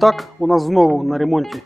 так, у нас знову на ремонті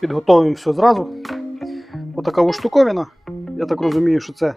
підготовимо все зразу. Отака ось штуковина. Я так розумію, що це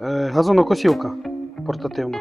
е, газонокосілка портативна.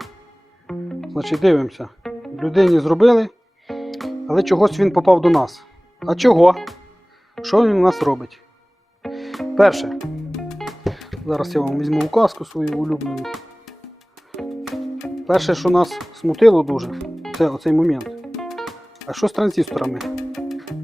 Значить, дивимося. Людині зробили, але чогось він попав до нас. А чого? Що він у нас робить? Перше. Зараз я вам візьму указку свою улюблену. Перше, що нас смутило дуже, це оцей момент. А що з транзисторами?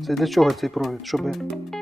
Це для чого цей провід? Щоб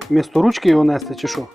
вмісто ручки його нести чи що?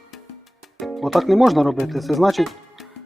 Отак не можна робити. Це значить,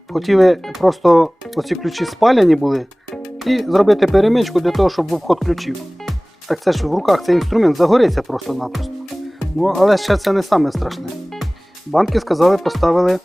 хотіли просто оці ключі спаляні були і зробити перемичку для того, щоб в обход ключів. Так це ж в руках цей інструмент загориться просто-напросто. Ну, але ще це не саме страшне. Банки сказали, поставили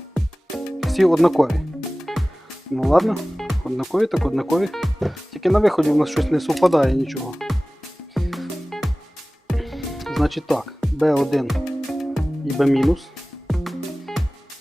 всі однакові. Ну ладно, однакові, так однакові. Тільки на виході в нас щось не совпадає нічого. Значить так, B1 і B мінус.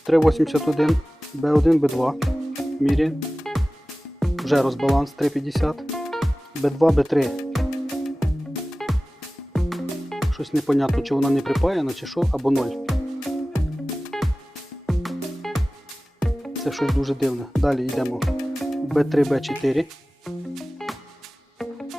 381, B1, B2. Міряємо. Вже розбаланс 350. B2, B3. Щось непонятно, чи вона не припаяна, чи що, або 0. Це щось дуже дивне. Далі йдемо B3, B4.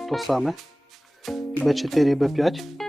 То саме. B4 і B5.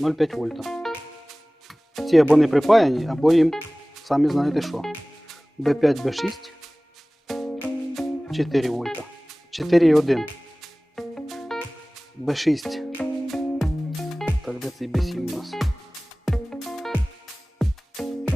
0,5 вольта. Ці або не припаяні, або їм самі знаєте що. B5, B6. 4 вольта. 4,1. B6. Так, де цей B7 у нас?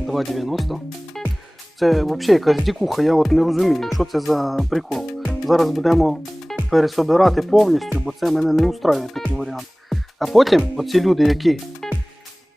2,90. Це взагалі якась дікуха, я от не розумію, що це за прикол. Зараз будемо пересобирати повністю, бо це мене не устраює такий варіант. А потім оці люди, які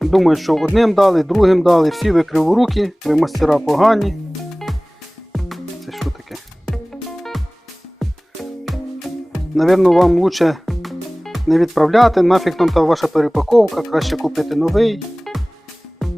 думають, що одним дали, другим дали, всі ви криворукі, ви мастера погані. Це що таке? Навірно, вам краще не відправляти, нафіг нам та ваша перепаковка, краще купити новий.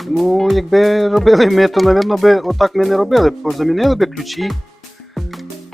Ну, якби робили ми, то, напевно, би отак ми не робили. б. Замінили би ключі.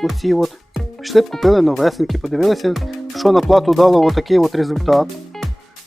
Оці от. Пішли б, купили новесенькі, подивилися, що на плату дало отакий от результат.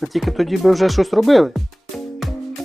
А тільки тоді би вже щось робили.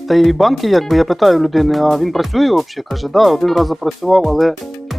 Та і банки, якби я питаю людини, а він працює взагалі? Каже, да, один раз запрацював, але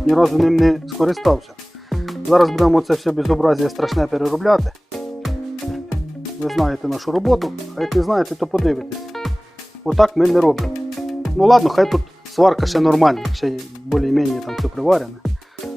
ні разу ним не скористався. Зараз будемо це все безобразія страшне переробляти. Ви знаєте нашу роботу, а як не знаєте, то подивитесь. Отак ми не робимо. Ну ладно, хай тут сварка ще нормальна, ще більш-менш там все приварене.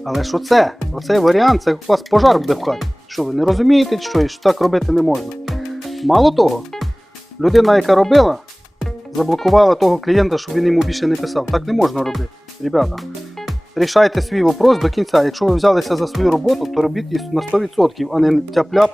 Але що це? Оцей варіант, це у вас пожар буде в хаті. Що ви не розумієте, що, і що так робити не можна? Мало того, людина, яка робила, заблокувала того клієнта, щоб він йому більше не писав. Так не можна робити. Ребята, рішайте свій вопрос до кінця. Якщо ви взялися за свою роботу, то робіть її на 100%, а не тяп-ляп.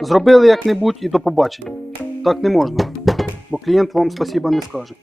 Зробили як-небудь і до побачення. Так не можна. Бо клієнт вам спасіба не скаже.